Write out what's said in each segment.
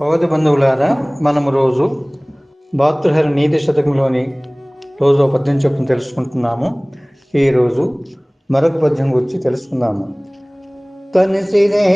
పవతి బంధువులారా మనం రోజు భాతృహరి నీతి శతకంలోని రోజు పద్యం చొప్పున తెలుసుకుంటున్నాము. ఈరోజు మరొక పద్యం గురించి తెలుసుకుందాము. తనిసిరే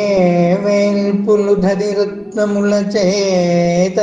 వేల్పులు ధరి రత్నముల చేత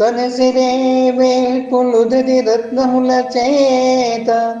తనిసిరే వేల్పులు ధరి రత్నముల చేత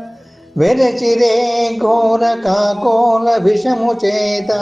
వెరచిరే ఘోర కాకోల విషము చేత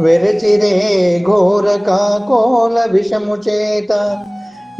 వెరచిరే ఘోర కాకోల విషము చేత.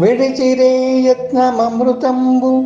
విడిచిరే యత్నమమృతంబు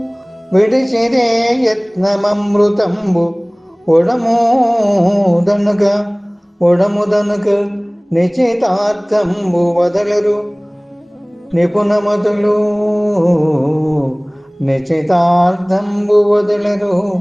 విడిచిరే యత్నమమృతంబు. ఒడము దనుక ఒడము నిశ్చితార్థంబు వదలరు. నిపుణమతులు నిశ్చితార్థంబు వదలరు.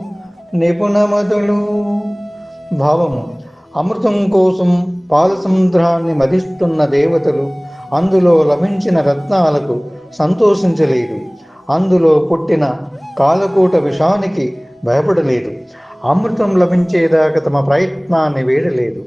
నిపుణమతులు భావము. అమృతం కోసం పాలసముద్రాన్ని మదిస్తున్న దేవతలు అందులో లభించిన రత్నాలకు సంతోషించలేదు. అందులో పుట్టిన కాలకూట విషానికి భయపడలేదు. అమృతం లభించేదాకా తమ ప్రయత్నాన్ని వేడలేదు.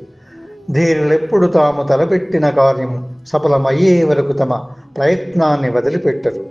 ధీరులెప్పుడు తాము తలపెట్టిన కార్యం సఫలమయ్యే వరకు తమ ప్రయత్నాన్ని వదిలిపెట్టరు.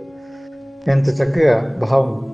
ఎంత చక్కగా భావం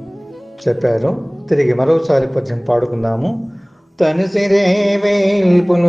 చెప్పారో. తిరిగి మరోసారి పద్యం పాడుకుందాము. తనసిరే వేల్పులు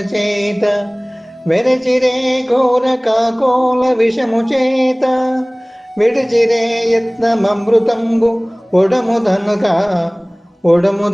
చేత వెరచిరే ఘోర కాకోల విషము చేత విడిచిరే యత్నమృతంబు ఒడము దనుక ఒడము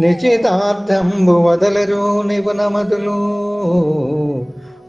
నిశ్చితార్థంబు వదలరు నిపుణమతులు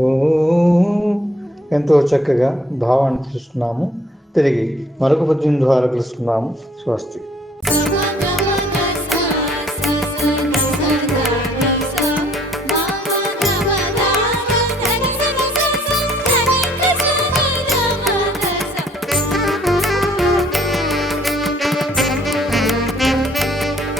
ఓ ఎంతో చక్కగా భావాన్ని చూస్తున్నాము. తిరిగి మరొక పద్యం ద్వారా కలుసుకున్నాము స్వస్తి.